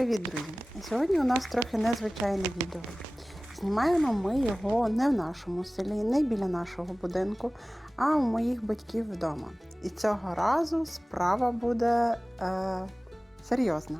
привіт, друзі! Сьогодні у нас трохи незвичайне відео. Знімаємо ми його не в нашому селі, не біля нашого будинку, а у моїх батьків вдома. І цього разу справа буде е, серйозна.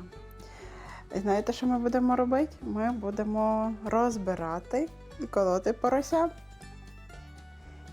І знаєте, що ми будемо робити? Ми будемо розбирати і колоти порося.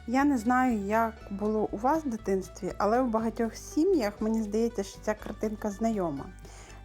Я не знаю, як було у вас в дитинстві, але в багатьох сім'ях мені здається, що ця картинка знайома.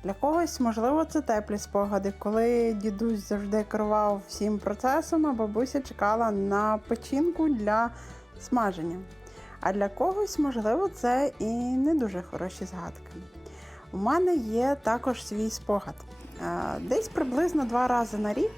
Для когось, можливо, це теплі спогади, коли дідусь завжди керував всім процесом, а бабуся чекала на печінку для смаження. А для когось, можливо, це і не дуже хороші згадки. У мене є також свій спогад. Е, Десь приблизно два рази на рік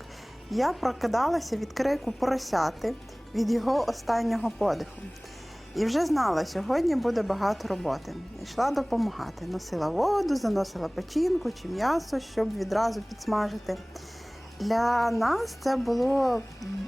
я прокидалася від крику поросяти від його останнього подиху. І вже знала, сьогодні буде багато роботи. Йшла допомагати. Носила воду, заносила печінку чи м'ясо, щоб відразу підсмажити. Для нас це було,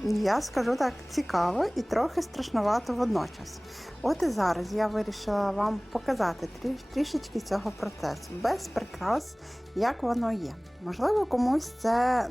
я скажу так, цікаво і трохи страшнувато водночас. От і зараз я вирішила вам показати трі- трішечки цього процесу, без прикрас, як воно є. Можливо, комусь це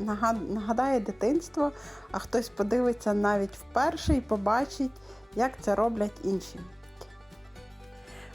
нагадає дитинство, а хтось подивиться навіть вперше і побачить, як це роблять інші.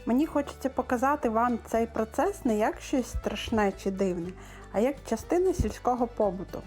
Мені хочеться показати вам цей процес не як щось страшне чи дивне, а як частина сільського побуту,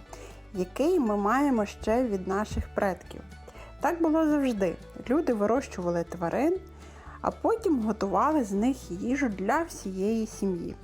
який ми маємо ще від наших предків. Так було завжди. Люди вирощували тварин, а потім готували з них їжу для всієї сім'ї.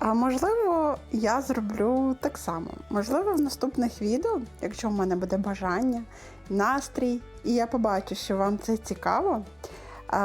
А можливо, я зроблю так само. Можливо, в наступних відео, якщо в мене буде бажання, настрій, і я побачу, що вам це цікаво.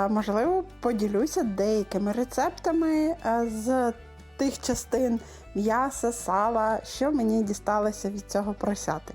Можливо, поділюся деякими рецептами з тих частин м'яса, сала, що мені дісталося від цього просяти.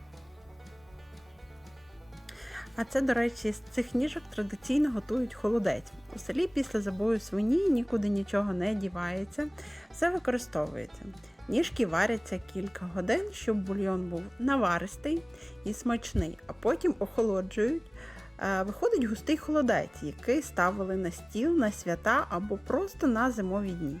А це, до речі, з цих ніжок традиційно готують холодець. У селі після забою свині нікуди нічого не дівається, все використовується. Ніжки варяться кілька годин, щоб бульйон був наваристий і смачний, а потім охолоджують. Е, Виходить густий холодець, який ставили на стіл на свята або просто на зимові дні.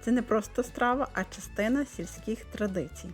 Це не просто страва, а частина сільських традицій.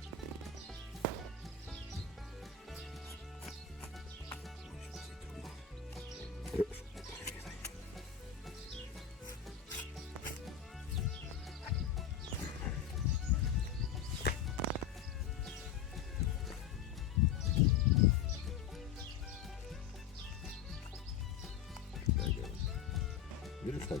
Представь.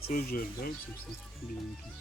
Це жир, да, собственно, біленький.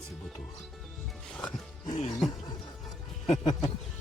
Це батух. Ні, ні.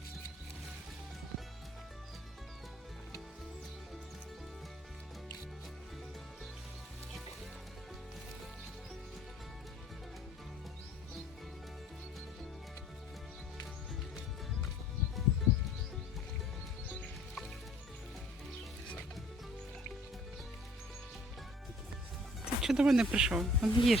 Чого до мене прийшов? Їж.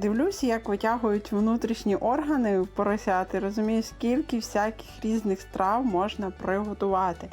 Дивлюся, як витягують внутрішні органи поросяти. Розумію, скільки всяких різних страв можна приготувати.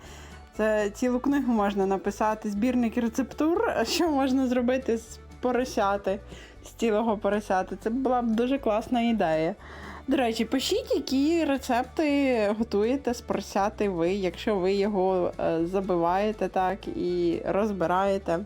Це цілу книгу можна написати, збірник рецептур, що можна зробити з поросяти, з цілого поросяти. Це була б дуже класна ідея. До речі, пишіть, які рецепти готуєте з поросяти ви, якщо ви його е, забиваєте так і розбираєте.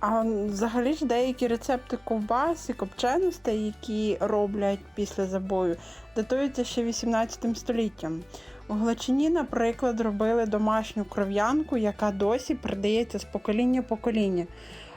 А взагалі ж деякі рецепти ковбас і копченостей, які роблять після забою, датуються ще 18 століттям. У Глачині, наприклад, робили домашню кров'янку, яка досі передається з покоління в покоління.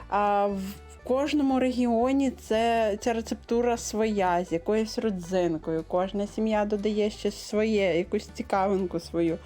А в кожному регіоні це, ця рецептура своя, з якоюсь родзинкою. Кожна сім'я додає щось своє, якусь цікавинку свою.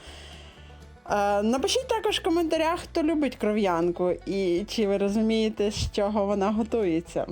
Е, Напишіть також в коментарях, хто любить кров'янку і чи ви розумієте, з чого вона готується.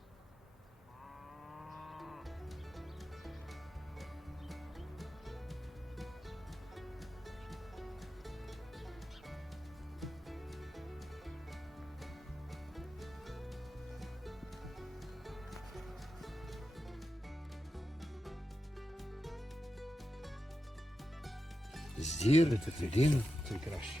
Здір, людина. це краще.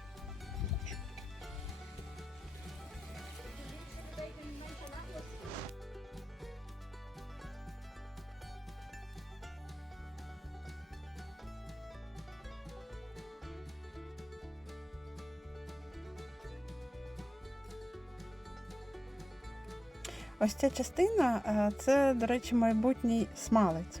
Ось ця частина е, це, до речі, майбутній смалець.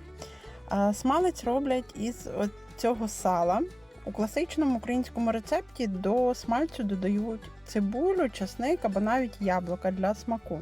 Е, Смалець роблять із цього сала. У класичному українському рецепті до смальцю додають цибулю, часник або навіть яблука для смаку.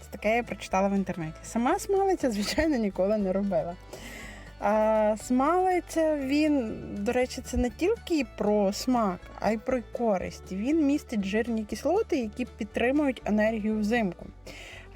Це таке я прочитала в інтернеті. Сама смалиця, звичайно, ніколи не робила. А смалиця, він, до речі, це не тільки про смак, а й про користь. Він містить жирні кислоти, які підтримують енергію взимку.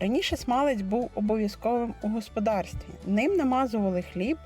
Раніше смалець був обов'язковим у господарстві. Ним намазували хліб,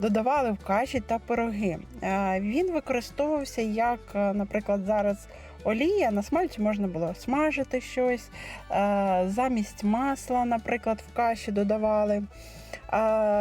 додавали в каші та пироги. Е, Він використовувався як, е, наприклад, зараз олія. На смальці можна було смажити щось, е, замість масла, наприклад, в каші додавали.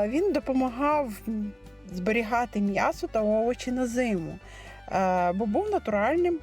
Він допомагав зберігати м'ясо та овочі на зиму, бо був натуральним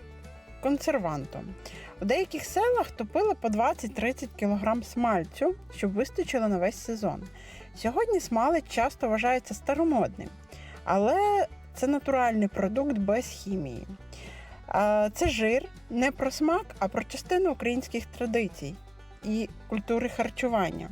консервантом. У деяких селах топили по 20-30 кг смальцю, щоб вистачило на весь сезон. Сьогодні смалець часто вважається старомодним, але це натуральний продукт без хімії. Це жир не про смак, а про частину українських традицій і культури харчування.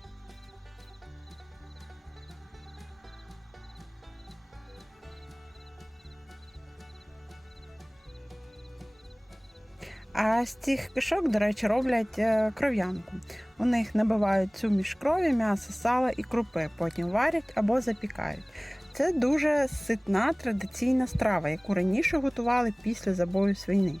А з цих кишок, до речі, роблять е, кров'янку. У них набивають суміш крові, м'яса, сала і крупи, потім варять або запікають. Це дуже ситна традиційна страва, яку раніше готували після забою свині.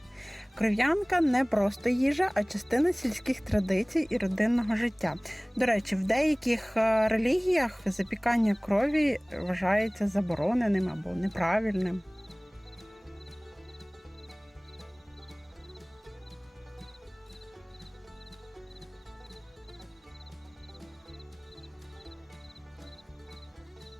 Кров'янка не просто їжа, а частина сільських традицій і родинного життя. До речі, в деяких е, релігіях запікання крові вважається забороненим або неправильним.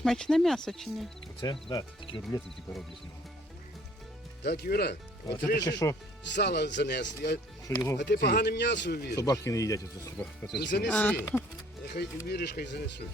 Смачне м'ясо чи ні? Оце, да, такі рулети типу роблять з нього. Так, Юра, А от це таке, рижі що, сало занесли, а, що його а ти ці погане м'ясо віриш. собаки не їдять. Оце, собак- оце що. Занеси. Нехай віриш, хай занесуть.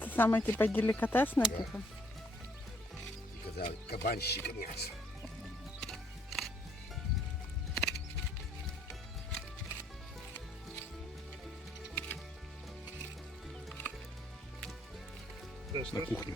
Це саме типу делікатесне, типу. Казали, кабанщика м'ясо. На кухню.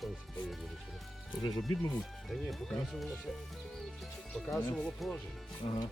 Сонце появилося. То вже ж обід, мабуть. Та ні, показувалося. Показувало положення. Ага.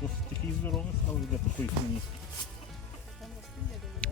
Досить такий здоровий став для такої свині.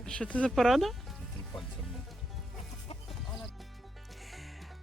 Що це за порада?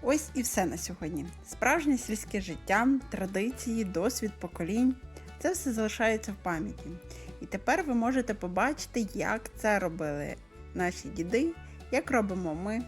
Ось і все на сьогодні. Справжнє сільське життя, традиції, досвід поколінь це все залишається в пам'яті. І тепер ви можете побачити, як це робили наші діди, як робимо ми.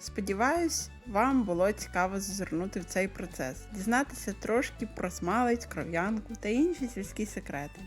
Сподіваюсь, вам було цікаво зазирнути в цей процес, дізнатися трошки про смалець, кров'янку та інші сільські секрети.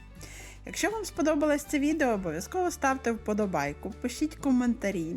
Якщо вам сподобалось це відео, обов'язково ставте вподобайку, пишіть коментарі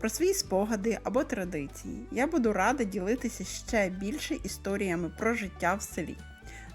про свої спогади або традиції. Я буду рада ділитися ще більше історіями про життя в селі.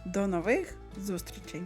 До нових зустрічей!